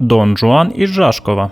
Дон Жуан із Жашкова.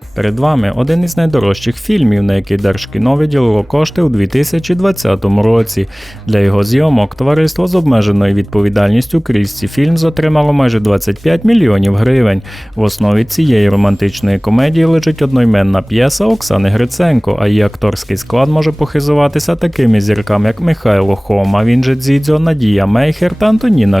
Перед вами один із найдорожчих фільмів, на який Держкіно виділило кошти у 2020 році. Для його зйомок товариство з обмеженою відповідальністю Крісті Фільмс отримало майже 25 мільйонів гривень. В основі цієї романтичної комедії лежить одноіменна п'єса Оксани Гриценко, а її акторський склад може похизуватися такими зірками, як Михайло Хома, він же Дзідзьо, Надія Мейхер та Антоніна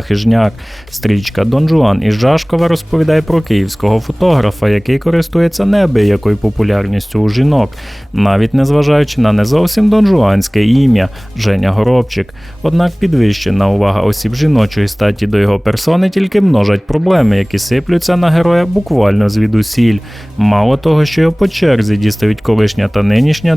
Хижняк. Стрічка Дон Жуан із Жашкова розповідає про київського фотографа, який користується неабиякою популярністю у жінок, навіть незважаючи на не зовсім донжуанське ім'я Женя Горобчик. Однак підвищена увага осіб жіночої статі до його персони тільки множать проблеми, які сиплються на героя буквально звідусіль. Мало того, що його по черзі дістають колишня та нинішня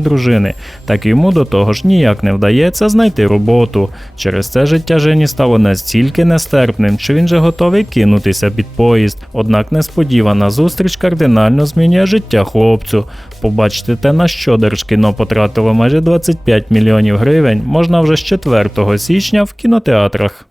дружини, так йому до того ж ніяк не вдається знайти роботу. Через це життя Жені стало настільки нестерпним, що він же готовий кинутися під поїзд. Однак несподівана зустріч кардинально змінює життя хлопцю. Побачити те, на що Держкіно потратило майже 25 мільйонів гривень, можна вже з 4 січня в кінотеатрах.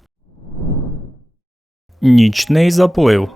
Нічний заплив.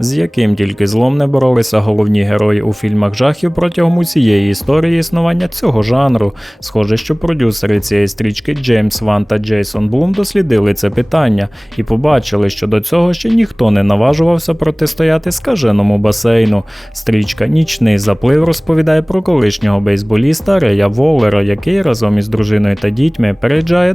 З яким тільки злом не боролися головні герої у фільмах жахів протягом усієї історії існування цього жанру. Схоже, що продюсери цієї стрічки Джеймс Ван та Джейсон Блум дослідили це питання і побачили, що до цього ще ніхто не наважувався протистояти скаженому басейну. Стрічка Нічний заплив розповідає про колишнього бейсболіста Рея Воллера, який разом із дружиною та дітьми переїжджає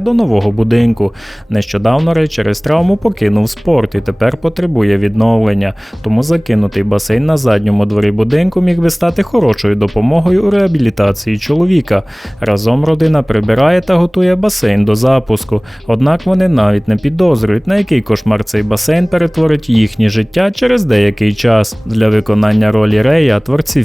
до нового будинку. Нещодавно Рей через травму покинув спорт і тепер потребує відновлення тому закинутий басейн на задньому дворі будинку міг би стати хорошою допомогою у реабілітації чоловіка. Разом родина прибирає та готує басейн до запуску, однак вони навіть не підозрюють, на який кошмар цей басейн перетворить їхнє життя через деякий час. Для виконання ролі Рея творці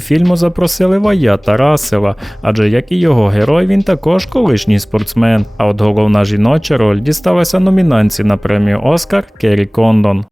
фільму запросили Ваята Расела, адже як і його герой, він також колишній спортсмен. А от головна жіноча роль дісталася номінанці на премію Оскар Керрі Кондон.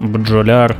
Бджоляр.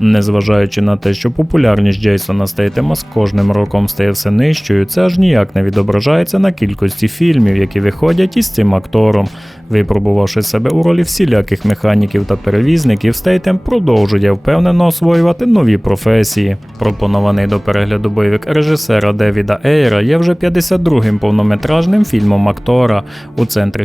Незважаючи на те, що популярність Джейсона Стейтема з кожним роком стає все нижчою, це аж ніяк не відображається на кількості фільмів, які виходять із цим актором. Випробувавши себе у ролі всіляких механіків та перевізників, Стейтем продовжує впевнено освоювати нові професії. Пропонований до перегляду бойовик режисера Девіда Ейра є вже 52-м повнометражним фільмом актора. У центрі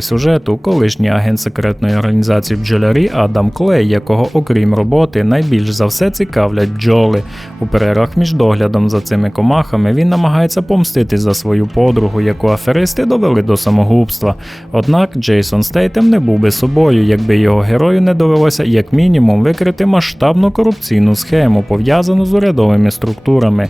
сюжету колишній агент секретної організації бджолярі Адам Клей, якого, окрім роботи, найбільш за все цікавлять бджоли. У перервах між доглядом за цими комахами він намагається помстити за свою подругу, яку аферисти довели до самогубства. Однак Джейсон Стейтем не був би собою, якби його герою не довелося як мінімум викрити масштабну корупційну схему, пов'язану з урядовими структурами.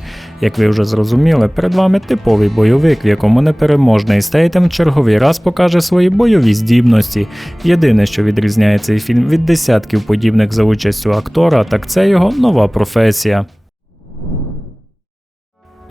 Як ви вже зрозуміли, перед вами типовий бойовик, в якому непереможний Стейтем черговий раз покаже свої бойові здібності. Єдине, що відрізняє цей фільм від десятків подібних за участю актора, так це його нова професія.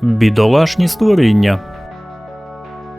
Бідолашні створіння.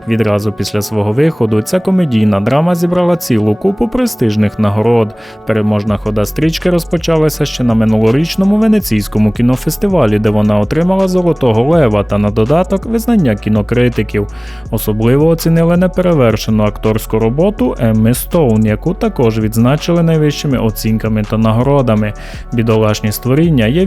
Відразу після свого виходу ця комедійна драма зібрала цілу купу престижних нагород. Переможна хода стрічки розпочалася ще на минулорічному венеційському кінофестивалі, де вона отримала Золотого Лева та на додаток визнання кінокритиків. Особливо оцінили неперевершену акторську роботу Емми Стоун, яку також відзначили найвищими оцінками та нагородами. Бідолашні створіння є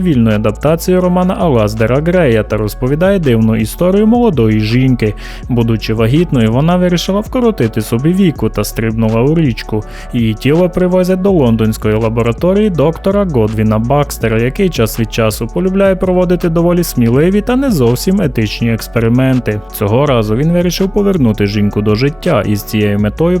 вільною адаптацією романа Алаздера Грея та розповідає дивну історію молодої жінки. Будучи вагітною, вона вирішила вкоротити собі віку та стрибнула у річку. Її тіло привозять до лондонської лабораторії доктора Годвіна Бакстера, який час від часу полюбляє проводити доволі сміливі та не зовсім етичні експерименти. Цього разу він вирішив повернути жінку до життя і з цією метою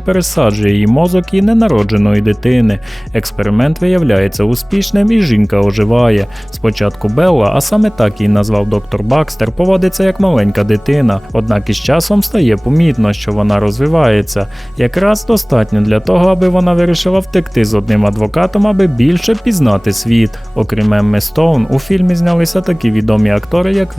пересаджує її мозок і ненародженої дитини. Експеримент виявляється успішним і жінка оживає. Спочатку Белла, а саме так її назвав доктор Бакстер, поводиться як маленька дитина, однак із часом стає помітно, що вона розвивається. Якраз достатньо для того, аби вона вирішила втекти з одним адвокатом, аби більше пізнати світ. Окрім Емми Стоун, у фільмі знялися такі відомі актори, як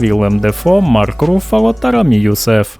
Віллем Дефо, Марк Руффало та Рамі Юсеф.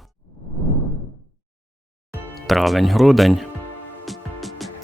Травень-грудень.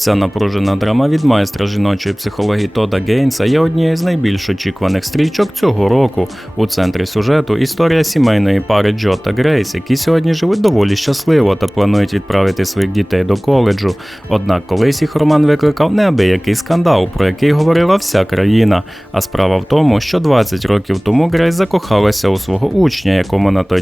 Ця напружена драма від майстра жіночої психології Тода Гейнса є однією з найбільш очікуваних стрічок цього року. У центрі сюжету історія сімейної пари Джо та Грейс, які сьогодні живуть доволі щасливо та планують відправити своїх дітей до коледжу. Однак колись їх роман викликав неабиякий скандал, про який говорила вся країна. А справа в тому, що 20 років тому Грейс закохалася у свого учня, якому на той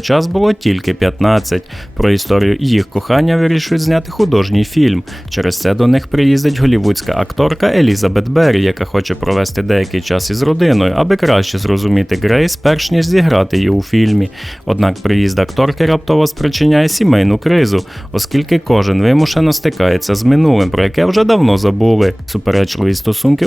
час було тільки 15. Про історію їх кохання вирішують зняти художній фільм. Через це до них приїздить голівудська акторка Елізабет Беррі, яка хоче провести деякий час із родиною, аби краще зрозуміти Грейс, перш ніж зіграти її у фільмі. Однак приїзд акторки раптово спричиняє сімейну кризу, оскільки кожен вимушено стикається з минулим, про яке вже давно забули. Суперечливі стосунки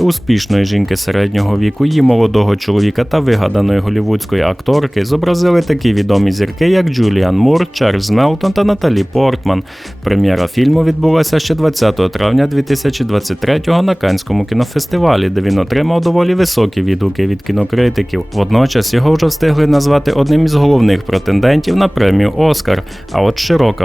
успішної жінки середнього віку, її молодого чоловіка та вигаданої голівудської акторки зобразили такі відомі зірки, як Джуліан Мур, Чарльз Мелтон та Наталі Портман. Прем'єра фільму відбулася ще 20 травня 2023-го на Канському кінофестивалі, де він отримав доволі високі відгуки від кінокритиків. Водночас його вже встигли назвати одним із головних претендентів на премію Оскар. А от широка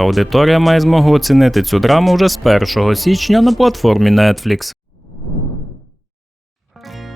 аудиторія має змогу оцінити цю драму вже з 1 січня на платформі Netflix.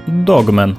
Догмен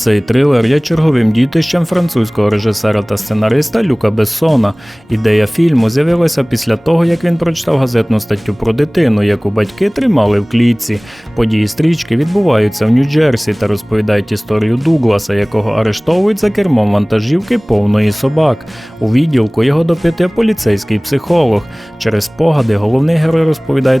цей трилер є черговим дітищем французького режисера та сценариста Люка Бессона. Ідея фільму з'явилася після того, як він прочитав газетну статтю про дитину, яку батьки тримали в клітці. Події стрічки відбуваються в Нью-Джерсі та розповідають історію Дугласа, якого арештовують за кермом вантажівки повної собак. У відділку його допитує поліцейський психолог. Через спогади головний герой розповідає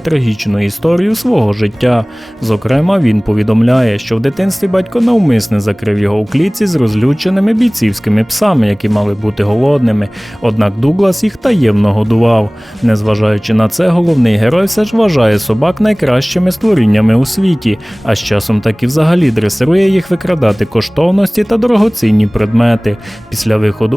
трагічну історію свого життя. Зокрема, він повідомляє, що в дитинстві батько навмисне закрив його у клітці з розлюченими бійцівськими псами, які мали бути голодними. Однак Дуглас їх таємно годував. Незважаючи на це, головний герой все ж вважає собак найкращими створіннями у світі, а з часом таки взагалі дресирує їх викрадати коштовності та дорогоцінні предмети. Після виходу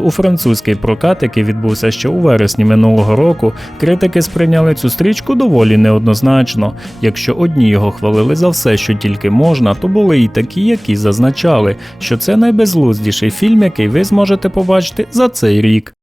у французький прокат, який відбувся ще у вересні минулого року, критики сприйняли цю стрічку доволі неоднозначно. Якщо одні його хвалили за все, що тільки можна, то були і такі, які зазначали, що це найбезглуздіший фільм, який ви зможете побачити за цей рік.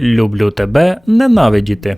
Люблю тебе ненавидіти.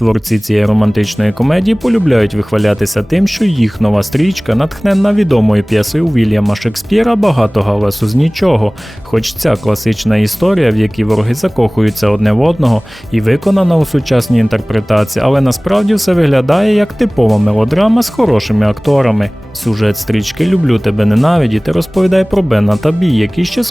Творці цієї романтичної комедії полюбляють вихвалятися тим, що їх нова стрічка натхненна відомою п'єсою Вільяма Шекспіра багато галасу з нічого. Хоч ця класична історія, в якій вороги закохуються одне в одного, і виконана у сучасній інтерпретації, але насправді все виглядає як типова мелодрама з хорошими акторами. Сюжет стрічки Люблю тебе ненавидіти розповідає про Бена та Бі, які ще з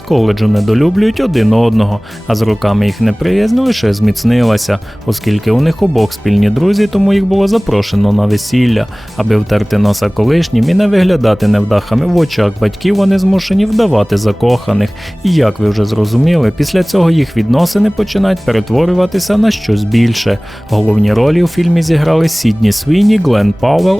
коледжу недолюблюють один одного, а з роками їх неприязнь лише зміцнилася, оскільки у них обох спільні друзі, тому їх було запрошено на весілля, аби втерти носа колишнім і не виглядати невдахами в очах батьків, вони змушені вдавати закоханих. І як ви вже зрозуміли, після цього їх відносини починають перетворюватися на щось більше. Головні ролі у фільмі зіграли Сідні Свіні, Глен Пауел,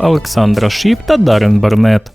Олександра Шіп та Дарен Барнет.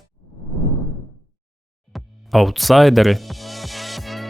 Аутсайдери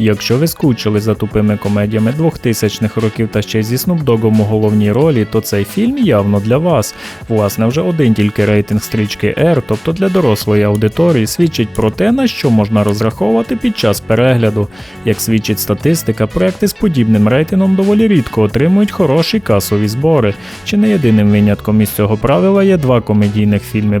Якщо ви скучили за тупими комедіями 2000-х років та ще зі Снупдогом у головній ролі, то цей фільм явно для вас. Власне, вже один тільки рейтинг стрічки R, тобто для дорослої аудиторії, свідчить про те, на що можна розраховувати під час перегляду. Як свідчить статистика, проекти з подібним рейтингом доволі рідко отримують хороші касові збори. Чи не єдиним винятком із цього правила є два комедійних фільми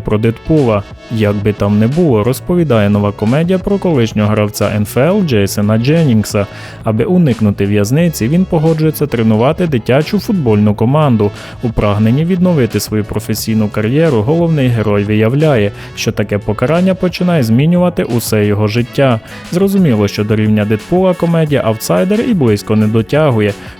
про Дедпула. Як би там не було, розповідає нова комедія про колишнього гравця НФЛ Джейсона Дженнінгса. Аби уникнути в'язниці, він погоджується тренувати дитячу футбольну команду. У прагненні відновити свою професійну кар'єру головний герой виявляє, що таке покарання починає змінювати усе його життя. Зрозуміло, що до рівня Дедпула комедія Аутсайдер і близько не дотягує,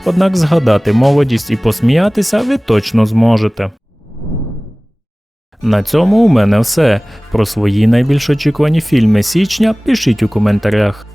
однак згадати молодість і посміятися ви точно зможете. На цьому у мене все. Про свої найбільш очікувані фільми січня пишіть у коментарях.